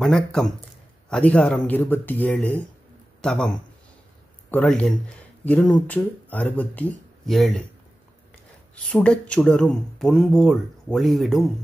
வணக்கம். அதிகாரம் இருபத்தி ஏழு தவம். குரல் எண் இருநூற்று அறுபத்தி ஏழு. சுடச் சுடரும் பொன்போல் ஒளிவிடும்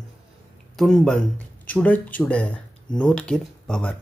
துன்பங் சுடச் சுட நோற்கிற் பவர்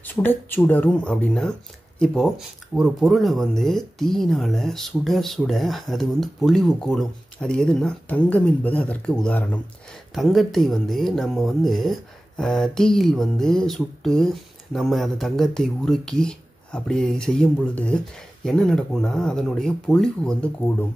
சுடச் சுடரும் அப்படின்னா இப்போது ஒரு பொருளை வந்து தீயினால் சுட சுட அது வந்து பொலிவு கூடும். அது எதுன்னா தங்கம் என்பது அதற்கு உதாரணம். தங்கத்தை வந்து நம்ம வந்து தீயில் வந்து சுட்டு நம்ம அந்த தங்கத்தை உருக்கி அப்படி செய்யும் பொழுது என்ன நடக்கும்னா அதனுடைய பொலிவு வந்து கூடும்.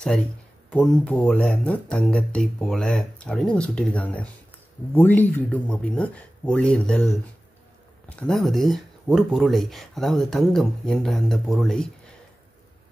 சரி பொன் போலன்னா தங்கத்தை போல அப்படின்னு இவங்க சுட்டியிருக்காங்க ஒளி விடும் அப்படின்னா ஒளிர்தல். அதாவது ஒரு பொருளை அதாவது தங்கம் என்ற அந்த பொருளை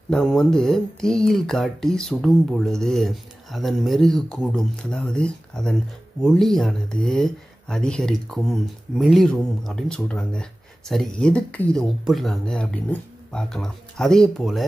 நாம் வந்து தீயில் காட்டி சுடும் பொழுது அதன் மெருகு கூடும். அதாவது அதன் ஒளியானது அதிகரிக்கும் மிளிரும் அப்படின்னு சொல்கிறாங்க சரி எதுக்கு இதை ஒப்பிடுறாங்க அப்படின்னு பார்க்கலாம். அதே போல்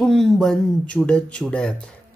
துன்பஞ்சுட சுட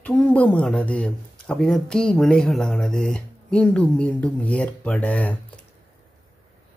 துன்பமானது அப்படின்னா தீ வினைகளானது மீண்டும் மீண்டும் ஏற்பட.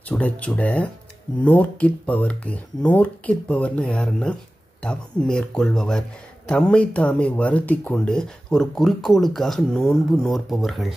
சுட சுட நோர்க்கிற்பவர்க்கு. நோர்க்கிற்பவர்னு யாருன்னா தவம் மேற்கொள்பவர். தம்மை தாமே வருத்தி கொண்டு ஒரு குறிக்கோளுக்காக நோன்பு நோற்பவர்கள்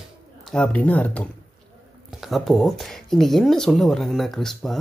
அப்படின்னு அர்த்தம். அப்போது இங்கே என்ன சொல்ல வர்றாங்கன்னா கிறிஸ்பா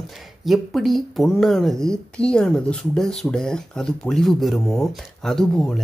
எப்படி பொன்னானது தீயானது சுட சுட அது பொலிவு பெறுமோ அதுபோல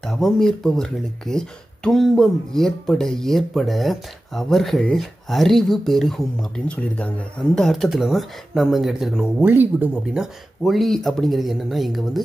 தவம் ஏற்பவர்களுக்கு துன்பம் ஏற்பட ஏற்பட அவர்கள் அறிவு பெருகும் அப்படின்னு சொல்லியிருக்காங்க. அந்த அர்த்தத்தில் தான் நம்ம இங்கே எடுத்துருக்கணும். ஒளி விடும் அப்படின்னா ஒளி அப்படிங்கிறது என்னென்னா இங்கே வந்து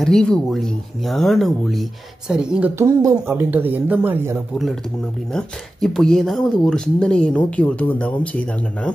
அறிவு ஒளி ஞான ஒளி. சரி இங்கே துன்பம் அப்படின்றத எந்த மாதிரியான பொருள் எடுத்துக்கணும் அப்படின்னா இப்போ ஏதாவது ஒரு சிந்தனையை நோக்கி ஒருத்தவங்க தவம் செய்தாங்கன்னா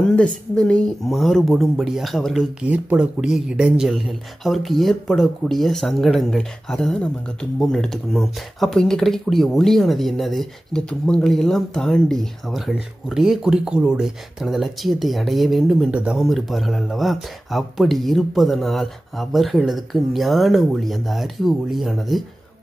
அந்த சிந்தனை மாறுபடும்படியாக அவர்களுக்கு ஏற்படக்கூடிய இடைஞ்சல்கள் அவருக்கு ஏற்படக்கூடிய சங்கடங்கள் அதை தான் நம்ம இங்கே துன்பம்னு எடுத்துக்கணும். அப்போ இங்கே கிடைக்கக்கூடிய ஒளியானது என்னது? இந்த துன்பங்களை எல்லாம் தாண்டி அவர்கள் ஒரே குறிக்கோளோடு தனது லட்சியத்தை அடைய வேண்டும் என்று தவம் இருப்பார்கள் அல்லவா? அப்படி இருப்பதனால் அவர்களுக்கு ஞான ஒளி அந்த அறிவு ஒளியானது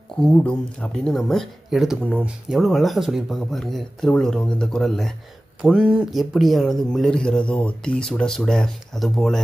கூடும் அப்படின்னு நம்ம எடுத்துக்கணும் எவ்வளோ அழகாக சொல்லியிருப்பாங்க பாருங்கள் திருவள்ளுவர் அவங்க இந்த குரலில். பொன் எப்படியானது மிளறுகிறதோ தீ சுட சுட அதுபோல்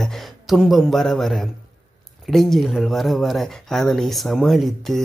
துன்பம் வர வர இடைஞ்சல்கள் வர வர அதனை சமாளித்து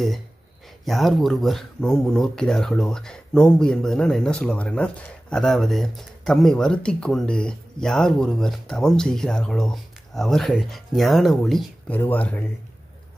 யார் ஒருவர் நோன்பு நோக்கிறார்களோ நோன்பு என்பதுனா நான் என்ன சொல்ல வரேன்னா அதாவது தம்மை வருத்தி கொண்டு யார் ஒருவர் தவம் செய்கிறார்களோ அவர்கள் ஞான ஒளி பெறுவார்கள்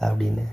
அப்படின்னு.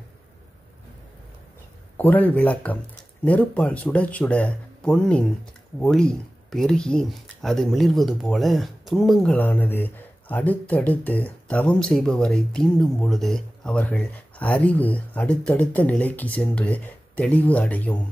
குரல் விளக்கம். நெருப்பால் சுட சுட பொன்னின் ஒளி பெருகி அது மிளிர்வது போல துன்பங்களானது. அடுத்தடுத்து தவம் செய்பவரை தீண்டும் பொழுது அவர்கள் அறிவு அடுத்தடுத்த நிலைக்கு சென்று தெளிவு அடையும்.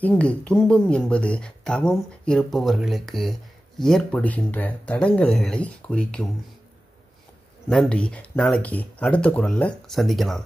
இங்கு துன்பம் என்பது தவம் இருப்பவர்களுக்கு ஏற்படுகின்ற தடங்கல்களை குறிக்கும். நன்றி. நாளைக்கு அடுத்த குரலில் சந்திக்கலாம்.